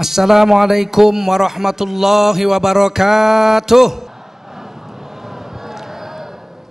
Assalamualaikum warahmatullahi wabarakatuh.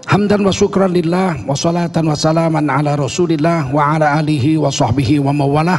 Hamdan wa syukran lillah wa salatan wa salaman ala rasulillah wa ala alihi wa sahbihi wa mawalah.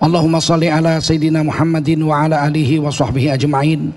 Allahumma salli ala Sayyidina Muhammadin wa ala alihi wa sahbihi ajma'in.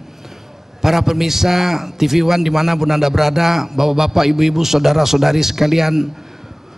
Para pemirsa TV One di mana pun anda berada, bapak-bapak, ibu-ibu, saudara-saudari sekalian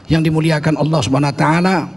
yang dimuliakan Allah Subhanahu Wa Taala,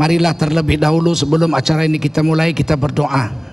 marilah terlebih dahulu sebelum acara ini kita mulai kita berdoa.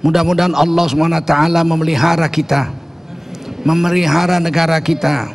Mudah-mudahan Allah SWT memelihara kita, memelihara negara kita,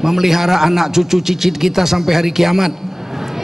memelihara anak cucu cicit kita sampai hari kiamat.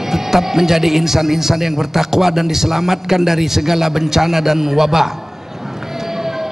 Tetap menjadi insan-insan yang bertakwa dan diselamatkan dari segala bencana dan wabah.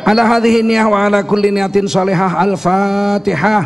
Ala hadhihi niyah wa ala kulli niyatin salihah al-fatihah.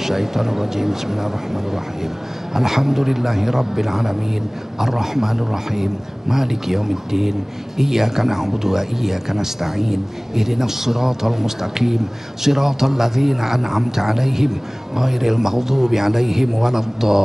Bismillahirrahmanirrahim. Alhamdulillahi Rabbil Alamin Ar-Rahmanir-Rahim Maliki Yawmiddin Iyaka na'budu wa iyaka nasta'in Ihdinas siratal mustaqim Siratal ladhina an'amta alaihim Ghairil maghdubi alaihim Waladdallin.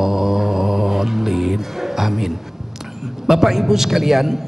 Amin. Bapak Ibu sekalian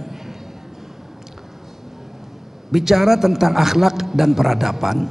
Bicara tentang akhlak dan peradaban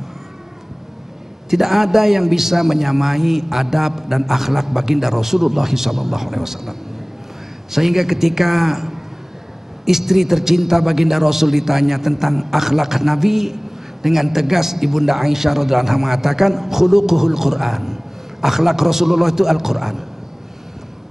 tidak ada yang bisa menyamai adab dan akhlak baginda Rasulullah SAW. Sehingga ketika istri tercinta baginda Rasul ditanya tentang akhlak Nabi dengan tegas ibunda Aisyah radhiallahu anha mengatakan khuluquhul Quran. Akhlak Rasulullah itu Al-Quran.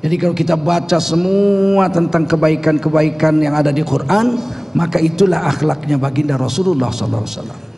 Jadi kalau kita baca semua tentang kebaikan-kebaikan yang ada di Quran, maka itulah akhlaknya baginda Rasulullah sallallahu alaihi wasallam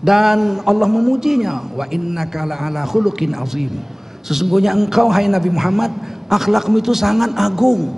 dan Allah memujinya wa innaka ala khuluqin azim. Sesungguhnya engkau hai Nabi Muhammad akhlakmu itu sangat agung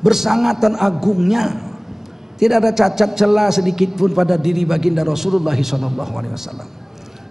bersangatan agungnya. Tidak ada cacat celah sedikit pun pada diri baginda Rasulullah SAW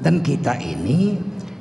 dan kita ini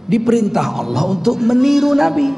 diperintah Allah untuk meniru Nabi.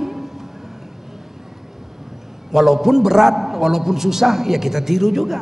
Walaupun berat walaupun susah ya kita tiru juga.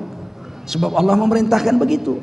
Sebab Allah memerintahkan begitu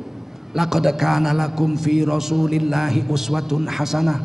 Laqad kana lakum fi Rasulillahi uswatun hasanah.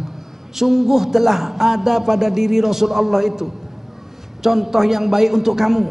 Sungguh telah ada pada diri Rasul Allah itu contoh yang baik untuk kamu.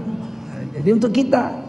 Jadi untuk kita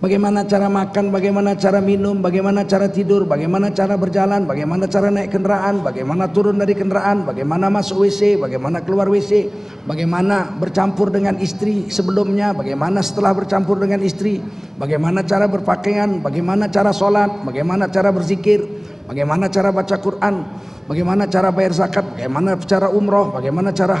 Bagaimana cara makan, bagaimana cara minum, bagaimana cara tidur, bagaimana cara berjalan, bagaimana cara naik kendaraan, bagaimana turun dari kendaraan, bagaimana masuk WC, bagaimana keluar WC, bagaimana bercampur dengan istri sebelumnya, bagaimana setelah bercampur dengan istri, bagaimana cara berpakaian, bagaimana cara sholat, bagaimana cara berzikir, bagaimana cara baca Quran, bagaimana cara bayar zakat, bagaimana cara umroh, bagaimana cara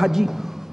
haji,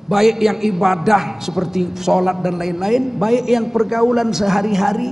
baik yang ibadah seperti sholat dan lain-lain, baik yang pergaulan sehari-hari,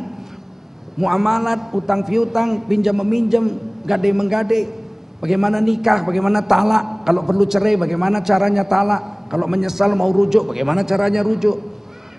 muamalat, utang piutang, pinjam meminjam, gade menggade, bagaimana nikah, bagaimana talak, kalau perlu cerai, bagaimana caranya talak, kalau menyesal mau rujuk, bagaimana caranya rujuk,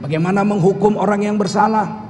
bagaimana menghukum orang yang bersalah,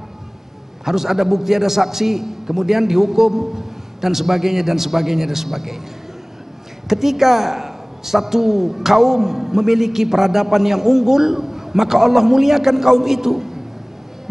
harus ada bukti, ada saksi, kemudian dihukum dan sebagainya dan sebagainya dan sebagainya. Ketika satu kaum memiliki peradaban yang unggul, maka Allah muliakan kaum itu.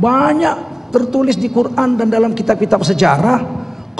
Banyak tertulis di Quran dan dalam kitab-kitab sejarah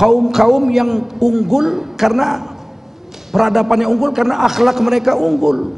kaum-kaum yang unggul karena peradaban yang unggul karena akhlak mereka unggul.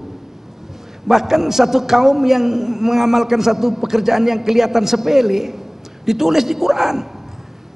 Bahkan satu kaum yang mengamalkan satu pekerjaan yang kelihatan sepele ditulis di Quran.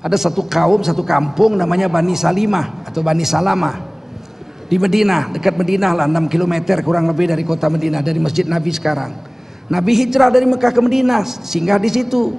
Ada satu kaum, satu kampung namanya Bani Salimah atau Bani Salamah di Medina, dekat Medina lah 6 km kurang lebih dari kota Medina dari masjid Nabi sekarang. Nabi hijrah dari Mekah ke Medina, singgah di situ.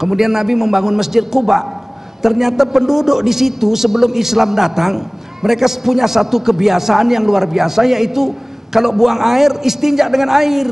Kemudian Nabi membangun Masjid Kuba. Ternyata penduduk di situ sebelum Islam datang, mereka punya satu kebiasaan yang luar biasa yaitu kalau buang air istinja dengan air.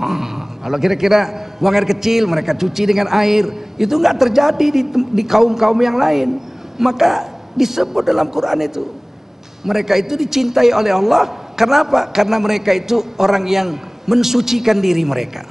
Wah, kalau kira-kira buang air kecil mereka cuci dengan air, itu nggak terjadi di, di kaum-kaum yang lain. Maka disebut dalam Quran itu mereka itu dicintai oleh Allah. Kenapa? Karena mereka itu orang yang mensucikan diri mereka.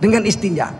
Dengan istinja.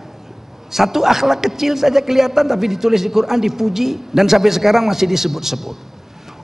Satu akhlak kecil saja kelihatan tapi ditulis di Quran dipuji dan sampai sekarang masih disebut-sebut.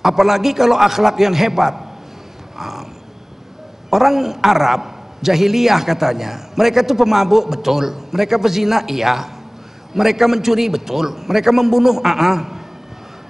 Apalagi kalau akhlak yang hebat. Ah, orang Arab jahiliyah katanya, mereka itu pemabuk betul, mereka pezina iya, mereka mencuri betul, mereka membunuh ah, -uh.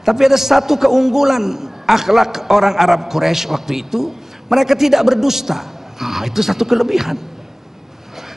Tapi ada satu keunggulan akhlak orang Arab Quraisy waktu itu, mereka tidak berdusta. Nah, itu satu kelebihan.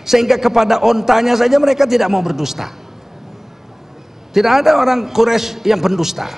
Sehingga kepada ontanya saja mereka tidak mau berdusta. Tidak ada orang Quraisy yang pendusta.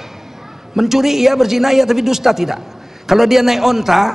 Mencuri iya, berzina iya, tapi dusta tidak. Kalau dia naik onta,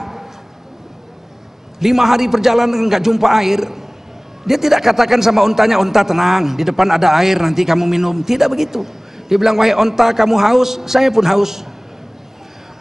lima hari perjalanan nggak jumpa air, dia tidak katakan sama ontanya, onta tenang, di depan ada air, nanti kamu minum. Tidak begitu. Dia bilang, wahai onta, kamu haus, saya pun haus.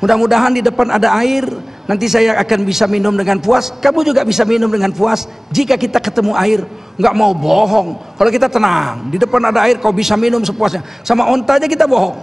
Mudah-mudahan di depan ada air, nanti saya akan bisa minum dengan puas. Kamu juga bisa minum dengan puas. Jika kita ketemu air, nggak mau bohong. Kalau kita tenang, di depan ada air, kau bisa minum sepuasnya. Sama onta aja kita bohong.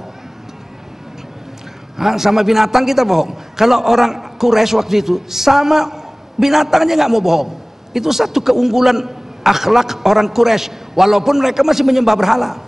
Hah, sama binatang kita bohong. Kalau orang Quraisy waktu itu, sama binatangnya nggak mau bohong. Itu satu keunggulan akhlak orang Quraisy. Walaupun mereka masih menyembah berhala.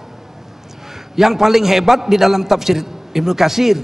Yang paling hebat di dalam tafsir Ibnu Kasir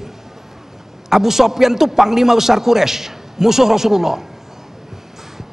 Abu Sofyan itu panglima besar Quraisy, musuh Rasulullah.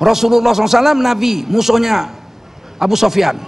Rasulullah SAW Nabi, musuhnya Abu Sofyan.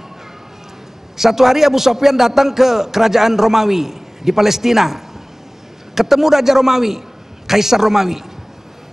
Satu hari Abu Sofyan datang ke kerajaan Romawi di Palestina. Ketemu Raja Romawi, Kaisar Romawi.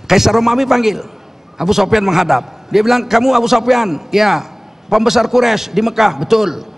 Kaisar Romawi panggil, Abu Sofyan menghadap. Dia bilang, kamu Abu Sofyan, ya, pembesar Quraisy di Mekah, betul.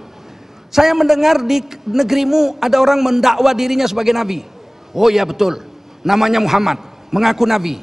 Saya mendengar di negerimu ada orang mendakwa dirinya sebagai nabi. Oh ya betul namanya Muhammad, mengaku nabi.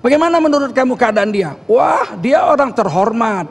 Bagaimana menurut kamu keadaan dia? Wah, dia orang terhormat.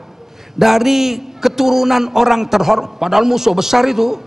Dari keturunan orang terhormat, padahal musuh besar itu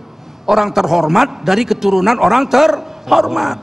orang terhormat dari keturunan orang terhormat.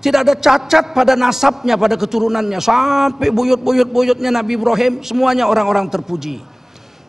Tidak ada cacat pada nasabnya, pada keturunannya. Sampai buyut-buyut-buyutnya Nabi Ibrahim, semuanya orang-orang terpuji.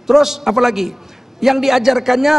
Terus apalagi? Yang diajarkannya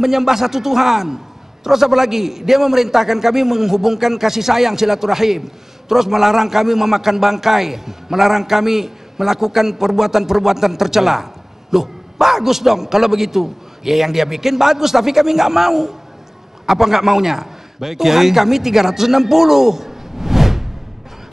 menyembah satu Tuhan. Terus apa lagi? Dia memerintahkan kami menghubungkan kasih sayang silaturahim. Terus melarang kami memakan bangkai, melarang kami melakukan perbuatan-perbuatan tercela. Loh, bagus dong kalau begitu. Ya yang dia bikin bagus, tapi kami nggak mau. Apa nggak maunya? Baik, Tuhan Yai. kami 360.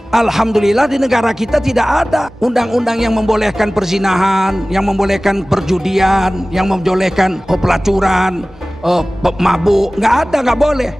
Alhamdulillah di negara kita tidak ada undang-undang yang membolehkan perzinahan, yang membolehkan perjudian, yang membolehkan pelacuran, uh, mabuk, nggak ada, nggak boleh.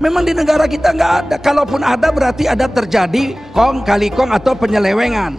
Memang di negara kita nggak ada. Kalaupun ada berarti ada terjadi kong kali kong atau penyelewengan.